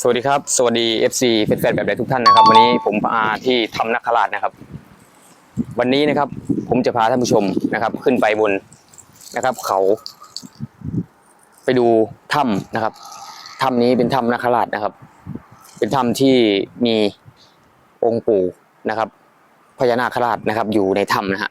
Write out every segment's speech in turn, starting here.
สวัสดีครับ สวัสดี FC แฟนๆแบบใดทุกท่านนะครับ วันนี้ผมอาที่ทำนักขลาดนะครับ วันนี้นะครับ ผมจะพาท่านผู้ชมนะครับ ขึ้นไปบนนะครับ เขา ไปดูถ้ำนะครับถ้ำนี้เป็นถ้ำนักขลาดนะครับ เป็นถ้ำที่มีองค์ปู่นะครับพญานาคราชนะครับ อยู่ในถ้ำนะฮะ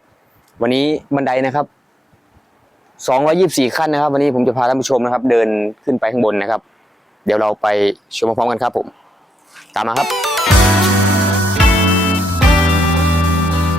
วันนี้บันไดนะครับ224 ขั้นนะครับ วันนี้ผมจะพาท่านผู้ชมนะครับ เดินขึ้นไปข้างบนนะครับ เดี๋ยวเราไปชมพร้อมกันครับผม ตามมาครับ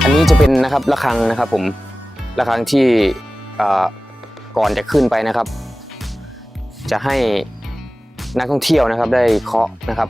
อันนี้จะเป็นนะครับระฆังนะครับผมระฆังที่ก่อนจะขึ้นไปนะครับ จะให้นักท่องเที่ยวนะครับได้เคาะนะครับ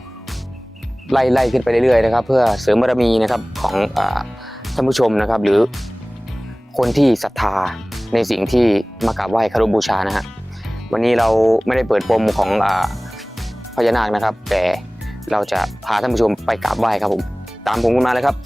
ไล่ไล่ขึ้นไปเรื่อยๆนะครับ เพื่อเสริมบารมีนะครับของท่านผู้ชมนะครับ หรือคนที่ศรัทธาในสิ่งที่มากราบไหว้คารพบูชานะฮะวันนี้เราไม่ได้เปิดปมของอ พญานาคนะครับ แต่เราจะพาท่านผู้ชมไปกราบไหว้ครับผม ตามผมขึ้นมาเลยครับ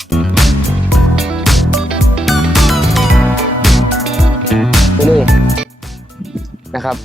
ไปเลยนะครับ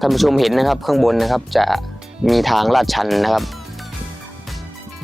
ท่านผู้ชมเห็นนะครับ ข้างบนนะครับจะมีทางลาดชันนะครับ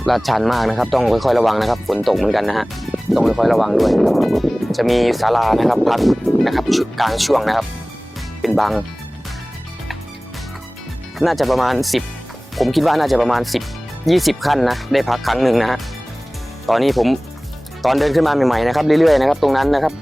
ลาดชันมากนะครับ ต้องค่อยๆระวังนะครับ ฝนตกเหมือนกันนะฮะต้องค่อยๆระวังด้วย จะมีศาลานะครับพักนะครับชุดกลางช่วงนะครับ เป็นบางน่าจะประมาณ 10 ผมคิดว่าน่าจะประมาณ 10 20 ขั้นนะได้พักครั้งหนึ่งนะฮะตอนนี้ผมตอนเดินขึ้นมาใหม่ๆนะครับเรื่อยๆนะครับตรงนั้นนะครับ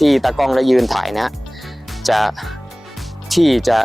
ที่ตากล้องและยืนถ่ายนะฮะจะที่จะ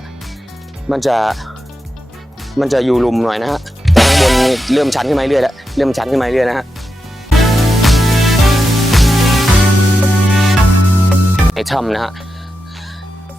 มันจะมันจะอยู่ลุมหน่อยนะฮะแต่ข้างบนเริ่มชันขึ้นมาเรื่อยแล้วเริ่มชันขึ้นมาเรื่อยนะฮะในถ้ำนะฮะ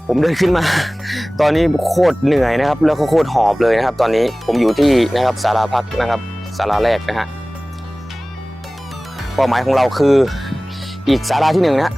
ผมเดินขึ้นมา ตอนนี้โคตรเหนื่อยนะครับ แล้วก็โคตรหอบเลยนะครับ ตอนนี้ผมอยู่ที่นะครับศาลาพักนะครับศาลาแรกนะฮะเป้าหมายของเราคืออีกศาลาที่หนึ่งนะฮะ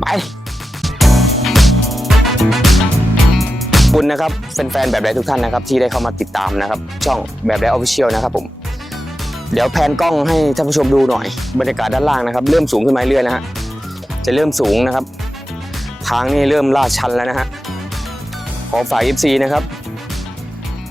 ไปบคุณนะครับแฟนๆแบบใดทุกท่านนะครับ ที่ได้เข้ามาติดตามนะครับ ช่องแบบใดออฟฟิเชียลนะครับผมเดี๋ยวแพนกล้องให้ท่านผู้ชมดูหน่อย บรรยากาศด้านล่างนะครับ เริ่มสูงขึ้นมาเรื่อยนะฮะจะเริ่มสูงนะครับ ทางนี่เริ่มลาดชันแล้วนะฮะขอฝาก FC นะครับ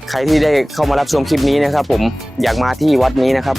ใครที่ได้เข้ามารับชมคลิปนี้นะครับ ผมอยากมาที่วัดนี้นะครับ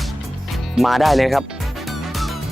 มาได้เลยครับ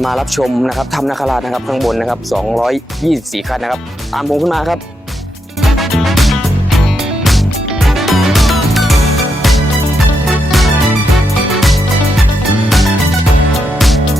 มารับชมนะครับทำนาคราชนะครับข้างบนนะครับ 224ขั้นนะครับ ตามผมขึ้นมาครับ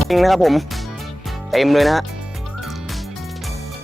จริงนะครับผม เต็มเลยนะฮะ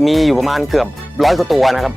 มีอยู่ประมาณเกือบร้อยกว่าตัวนะครับ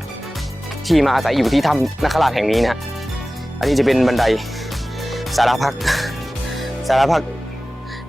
ที่มาอาศัยอยู่ที่ถ้ำนักขลาดแห่งนี้นะฮะอันนี้จะเป็นบันไดสารพักสารพัก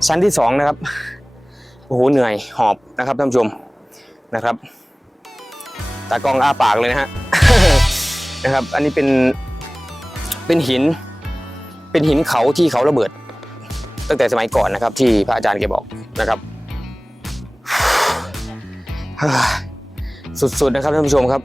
ชั้นที่สองนะครับโอ้โหเหนื่อยหอบนะครับท่านผู้ชมนะครับตากล้องอ้าปากเลยนะฮะนะครับ อันนี้เป็นเป็นหิน เป็นหินเขาที่เขาระเบิด ตั้งแต่สมัยก่อนนะครับ ที่พระอาจารย์แกบอกนะครับ สุดๆนะครับท่านผู้ชมครับ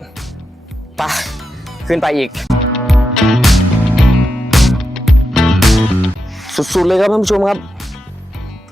ไปขึ้นไปอีก สุดๆเลยครับท่านผู้ชมครับ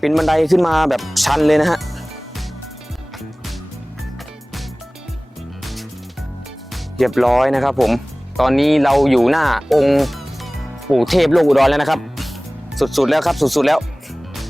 เป็นบันไดขึ้นมาแบบชันเลยนะฮะเรียบร้อยนะครับผมตอนนี้เราอยู่หน้าองค์ปู่เทพโลกอุดรแล้วนะครับ สุดๆแล้วครับ สุดๆแล้ว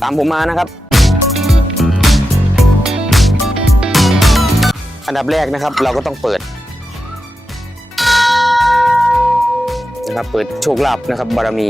ตามผมมานะครับ อันดับแรกนะครับ เราก็ต้องเปิดนะครับเปิดโชคลาภนะครับบารมี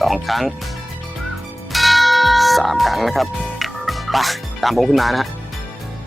สองครั้งสามครั้งนะครับไปตามผมขึ้นมานะฮะ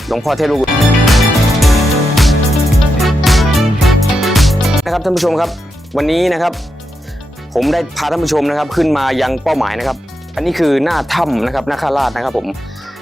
หลวงพ่อเทพลูกนะครับท่านผู้ชมครับ วันนี้นะครับ ผมได้พาท่านผู้ชมนะครับ ขึ้นมายังเป้าหมายนะครับ อันนี้คือหน้าถ้ำนะครับนาคาราชนะครับผม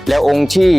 แล้วองค์ที่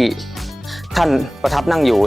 ท่านประทับนั่งอยู่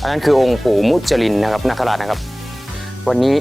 อันนั้นคือองค์ปู่มุจลินนะครับนาคราชนะครับ วันนี้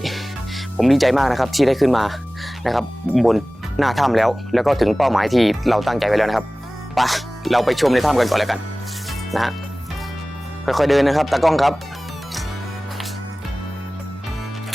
ผมดีใจมากนะครับที่ได้ขึ้นมานะครับ บนหน้าถ้ำแล้ว แล้วก็ถึงเป้าหมายที่เราตั้งใจไว้แล้วนะครับไปเราไปชมในถ้ำกันก่อนแล้วกันนะฮะค่อยๆเดินนะครับตากล้องครับ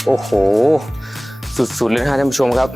โอ้โห สุดๆเลยนะฮะท่านผู้ชมครับ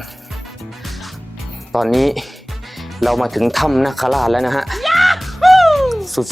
ตอนนี้เรามาถึงถ้ำนาคราชแล้วนะฮะ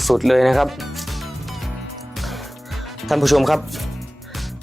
สุดๆเลยนะครับ ท่านผู้ชมครับ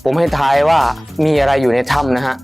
ผมให้ทายว่ามีอะไรอยู่ในถ้ำนะฮะ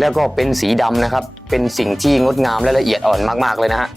แล้วก็เป็นสีดำนะครับ เป็นสิ่งที่งดงามและละเอียดอ่อนมาก ๆ เลยนะฮะ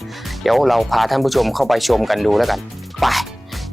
เดี๋ยวเราพาท่านผู้ชมเข้าไปชมกันดูแล้วกัน ไป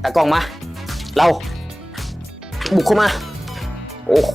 ตากล้องมา เรา บุกเข้ามา โอ้โห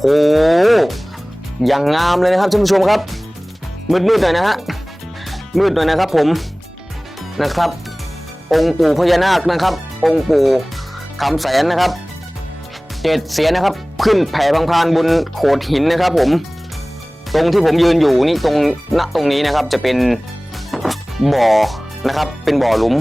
อย่างงามเลยนะครับท่านผู้ชมครับ มืดๆหน่อยนะฮะ มืดหน่อยนะครับผมนะครับ องค์ปู่พญานาคนะครับ องค์ปู่คำแสนนะครับ เจ็ดเสียนะครับ ขึ้นแผ่พังพานบนโขดหินนะครับ ผม ตรงที่ผมยืนอยู่นี่ตรงณตรงนี้นะครับ จะเป็นบ่อนะครับ เป็นบ่อหลุม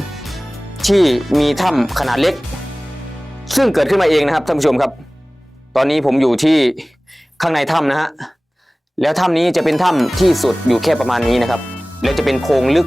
ที่มีถ้ำขนาดเล็ก ซึ่งเกิดขึ้นมาเองนะครับท่านผู้ชมครับ ตอนนี้ผมอยู่ที่ข้างในถ้ำนะฮะแล้วถ้ำนี้จะเป็นถ้ำที่สุดอยู่แค่ประมาณนี้นะครับ แล้วจะเป็นโพรงลึก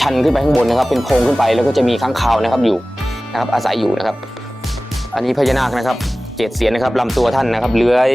ชันขึ้นไปข้างบนนะครับ เป็นโพรงขึ้นไปแล้วก็จะมีค้างคาวนะครับอยู่นะครับอาศัยอยู่นะครับ อันนี้พญานาคนะครับ เจ็ดเสียนนะครับลำตัวท่านนะครับเลื้อย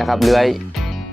นะครับเลื้อย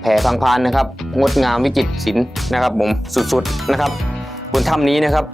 แผ่พังพานนะครับ งดงามวิจิตรศิลป์นะครับผมสุดๆนะครับ บนถ้ำนี้นะครับ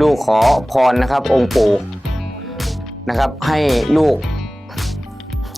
ลูกขอพรนะครับ องค์ปู่นะครับ ให้ลูก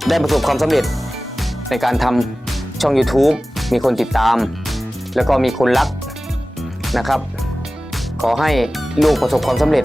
ได้ประสบความสำเร็จในการทำช่อง YouTube มีคนติดตาม แล้วก็มีคนรักนะครับ ขอให้ลูกประสบความสำเร็จ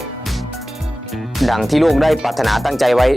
ดังที่ลูกได้ปรารถนาตั้งใจไว้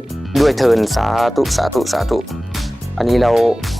ด้วยเทินสาธุสาธุสาธุ อันนี้เรา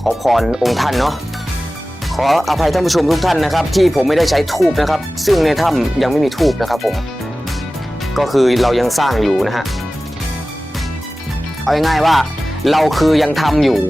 ขอพรองค์ท่านเนาะขออภัยท่านผู้ชมทุกท่านนะครับ ที่ผมไม่ได้ใช้ทูบนะครับ ซึ่งในถ้ำยังไม่มีทูบนะครับผมก็คือเรายังสร้างอยู่นะฮะเอาง่ายๆว่าเราคือยังทำอยู่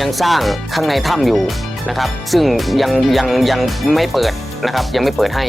ยังสร้างข้างในถ้ำอยู่นะครับ ซึ่งยังยังยังไม่เปิดนะครับ ยังไม่เปิดให้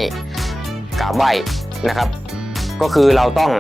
กราบไหว้นะครับ ก็คือเราต้อง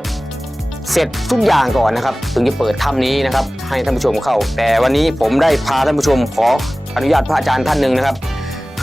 เสร็จทุกอย่างก่อนนะครับ ถึงจะเปิดถ้ำนี้นะครับ ให้ท่านผู้ชมเข้า แต่วันนี้ผมได้พาท่านผู้ชมขออนุญาตพระอาจารย์ท่านหนึ่งนะครับ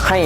ให้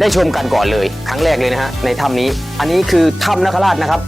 ได้ชมกันก่อนเลย ครั้งแรกเลยนะฮะในถ้ำนี้ อันนี้คือถ้ำนคราชนะครับ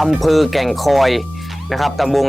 อำเภอแก่งคอยนะครับตำบล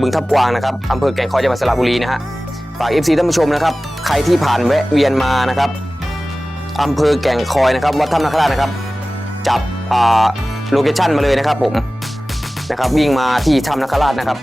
บึงทับกวางนะครับอำเภอแก่งคอยจังหวัดสระบุรีนะฮะฝาก FC ท่านผู้ชมนะครับ ใครที่ผ่านแวะเวียนมานะครับอำเภอแก่งคอยนะครับวัดถ้ำนคราชนะครับ จับโลเคชั่นมาเลยนะครับผม นะครับวิ่งมาที่ถ้ำนคราชนะครับ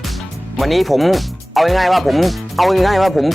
วันนี้ผมเอาง่ายๆว่าผมเอาง่ายๆว่าผม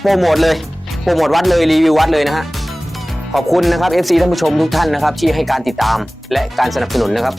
โปรโมทเลยโปรโมทวัดเลยรีวิววัดเลยนะฮะขอบคุณนะครับ FC ท่านผู้ชมทุกท่านนะครับที่ให้การติดตามและการสนับสนุนนะครับ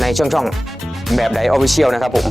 ในช่องช่องแบบไดออฟฟิเชียลนะครับผม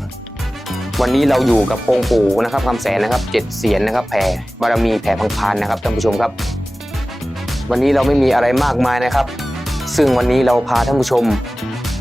วันนี้เราอยู่กับองค์ปู่นะครับคำแสนนะครับเจ็ดเสียนนะครับแผ่บารมีแผ่พังพานนะครับท่านผู้ชมครับ วันนี้เราไม่มีอะไรมากมายนะครับ ซึ่งวันนี้เราพาท่านผู้ชม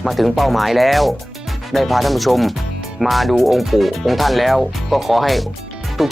มาถึงเป้าหมายแล้ว ได้พาท่านผู้ชม มาดูองค์ปู่องค์ท่านแล้ว ก็ขอให้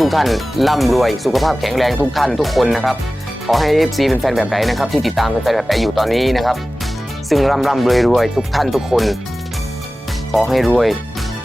ทุกๆท่านร่ำรวย สุขภาพแข็งแรงทุกท่านทุกคนนะครับ ขอให้ FC เป็นแฟนแบบไหนนะครับ ที่ติดตามเป็นแฟนแบบไหนอยู่ตอนนี้นะครับ ซึ่งร่ำร่ำรวยรวยทุกท่านทุกคน ขอให้รวย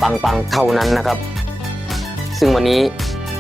ปังปังเท่านั้นนะครับ ซึ่งวันนี้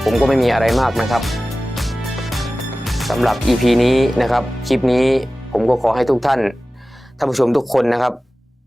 ผมก็ไม่มีอะไรมากนะครับสำหรับ EP นี้นะครับ คลิปนี้ผมก็ขอให้ทุกท่านท่านผู้ชมทุกคนนะครับ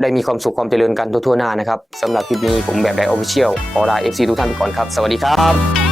ได้มีความสุขความเจริญกันทั่วๆหน้านะครับสำหรับคลิปนี้ผมแบบไดออฟฟิเชียลขอลาเอฟซีทุกท่านไปก่อนครับ สวัสดีครับ